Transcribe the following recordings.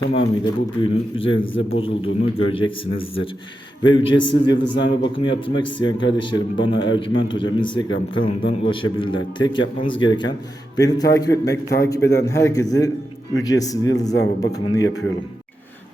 tamamıyla bu büyünün üzerinizde bozulduğunu göreceksinizdir. Ve ücretsiz yıldızlarla bakımı yaptırmak isteyen kardeşlerim bana Ercüment Hocam Instagram kanalından ulaşabilirler. Tek yapmanız gereken beni takip etmek, takip eden herkese ücretsiz yıldızlarla bakımını yapıyorum.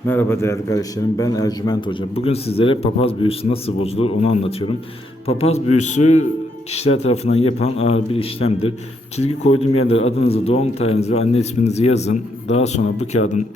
Merhaba değerli kardeşlerim ben Ercüment Hoca. Bugün sizlere papaz büyüsü nasıl bozulur onu anlatıyorum. Papaz büyüsü kişiler tarafından yapılan ağır bir işlemdir. Çizgi koyduğum yerlere adınızı, doğum tarihinizi ve anne isminizi yazın. Daha sonra bu kağıdın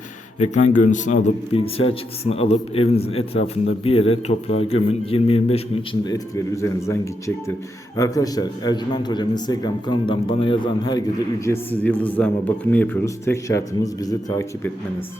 ekran görüntüsünü alıp bilgisayar çıktısını alıp evinizin etrafında bir yere toprağa gömün. 20-25 gün içinde etkileri üzerinizden gidecektir. Arkadaşlar Ercüment Hocam Instagram kanalından bana yazan herkese ücretsiz yıldızlama bakımı yapıyoruz. Tek şartımız bizi takip etmeniz.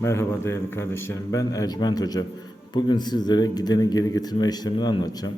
Merhaba değerli kardeşlerim. Ben Ercüment Hoca. Bugün sizlere gideni geri getirme işlemini anlatacağım.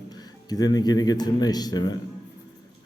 Gideni geri getirme işlemi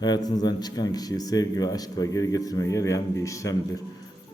hayatınızdan çıkan kişiyi sevgi ve aşkla geri getirmeye yarayan bir işlemdir.